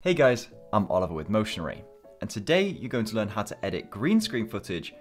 Hey guys, I'm Oliver with Motion Array, and today you're going to learn how to edit green screen footage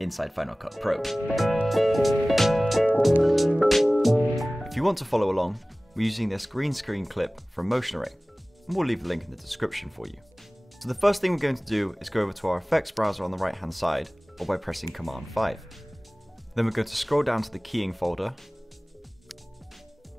inside Final Cut Pro. If you want to follow along, we're using this green screen clip from Motion Array, and we'll leave a link in the description for you. So the first thing we're going to do is go over to our effects browser on the right hand side, or by pressing Command 5. Then we're going to scroll down to the keying folder,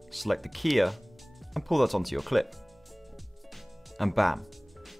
select the keyer, and pull that onto your clip and bam,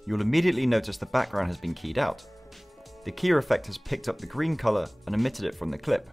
you'll immediately notice the background has been keyed out. The keyer effect has picked up the green colour and emitted it from the clip.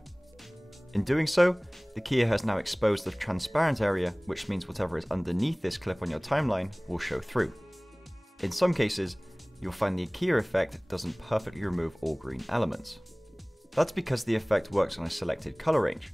In doing so, the keyer has now exposed the transparent area, which means whatever is underneath this clip on your timeline will show through. In some cases, you'll find the keyer effect doesn't perfectly remove all green elements. That's because the effect works on a selected colour range,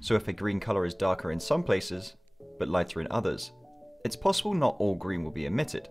so if a green colour is darker in some places, but lighter in others, it's possible not all green will be emitted.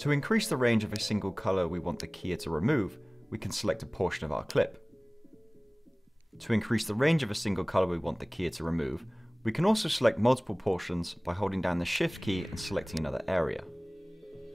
To increase the range of a single colour we want the keyer to remove, we can select a portion of our clip. To increase the range of a single colour we want the keyer to remove, we can also select multiple portions by holding down the Shift key and selecting another area.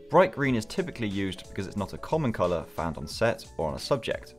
Bright green is typically used because it's not a common colour found on set or on a subject.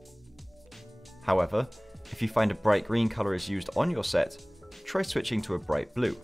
However, if you find a bright green colour is used on your set, try switching to a bright blue.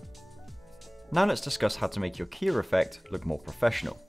Now let's discuss how to make your keyer effect look more professional.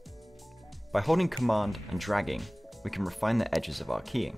By holding command and dragging, we can refine the edges of our keying.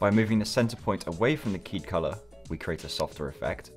By moving the center point away from the keyed color, we create a softer effect.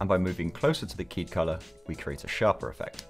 And by moving closer to the keyed color, we create a sharper effect.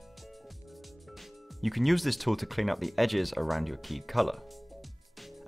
You can use this tool to clean up the edges around your keyed color.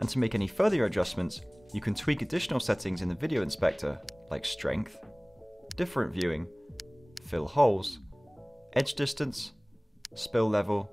And to make any further adjustments, you can tweak additional settings in the video inspector, like strength, different viewing, fill holes, edge distance, spill level,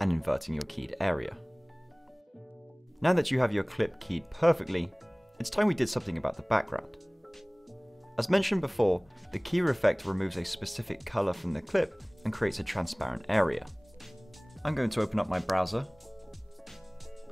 and inverting your keyed area. Now that you have your clip keyed perfectly, it's time we did something about the background. As mentioned before, the keyer effect removes a specific colour from the clip and creates a transparent area. I'm going to open up my browser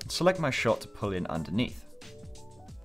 select my shot to pull in underneath.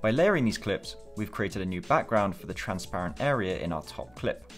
By layering these clips, we've created a new background for the transparent area in our top clip.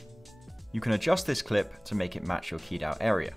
You can adjust this clip to make it match your keyed out area.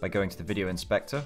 By going to the video inspector,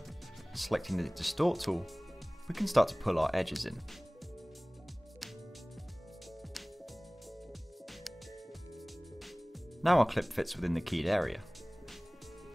selecting the distort tool, we can start to pull our edges in. Now our clip fits within the keyed area.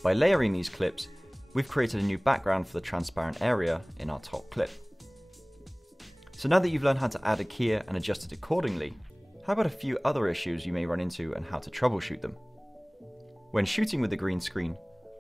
By layering these clips, we've created a new background for the transparent area in our top clip. So now that you've learned how to add a keyer and adjust it accordingly, how about a few other issues you may run into and how to troubleshoot them? When shooting with the green screen,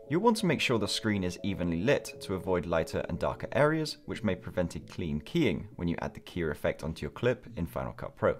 You'll want to make sure the screen is evenly lit to avoid lighter and darker areas, which may prevent a clean keying when you add the keyer effect onto your clip in Final Cut Pro.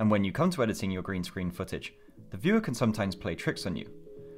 And when you come to editing your green screen footage, the viewer can sometimes play tricks on you.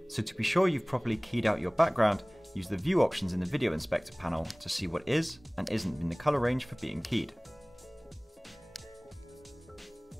So to be sure you've properly keyed out your background, use the view options in the video inspector panel to see what is and isn't in the color range for being keyed.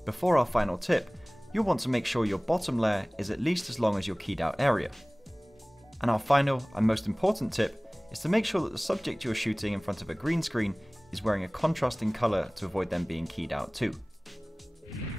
Before our final tip, you'll want to make sure your bottom layer is at least as long as your keyed out area, and our final and most important tip is to make sure that the subject you're shooting in front of a green screen is wearing a contrasting colour to avoid them being keyed out too.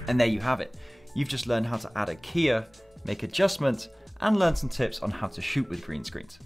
And there you have it. You've just learned how to add a keyer, make adjustments, and learn some tips on how to shoot with green screens.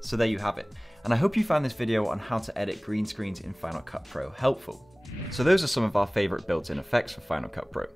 So there you have it. And I hope you found this video on how to edit green screens in Final Cut Pro helpful. So those are some of our favourite built-in effects for Final Cut Pro.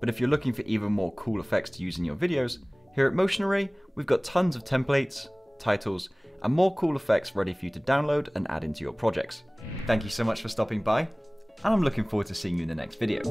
But if you're looking for even more cool effects to use in your videos, here at Motion Array, we've got tons of templates, titles, and more cool effects ready for you to download and add into your projects. Thank you so much for stopping by, and I'm looking forward to seeing you in the next video.